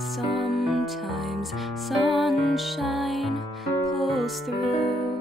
sometimes sunshine pulls through.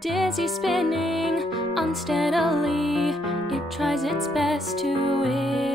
Dizzy spinning, unsteadily, it tries its best to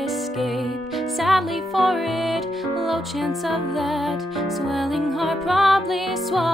escape. Sadly for it, low chance of that. Swelling heart probably swallowed.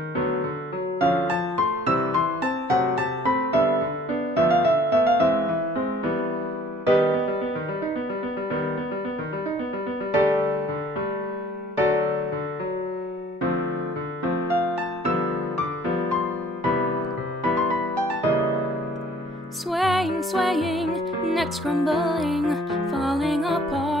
swaying, necks crumbling, falling apart.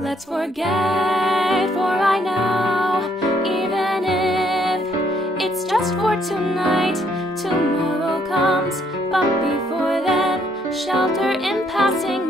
Let's forget, for I know, even if it's just for tonight, tomorrow comes, but before then, shelter in passing.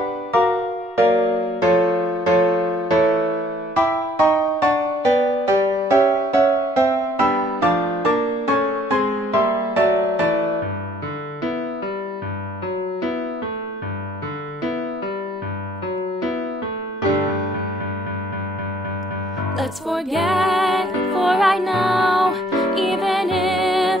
Let's forget for right now, even if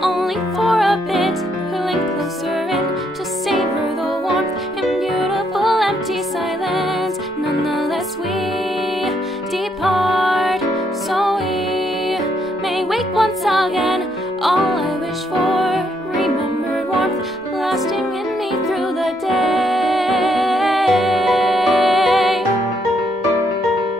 only for a bit. Pulling closer in to savor the warmth and beautiful empty silence. Nonetheless, we depart, so we may wake once again. All I wish for, remembered warmth, lasting in me through the day.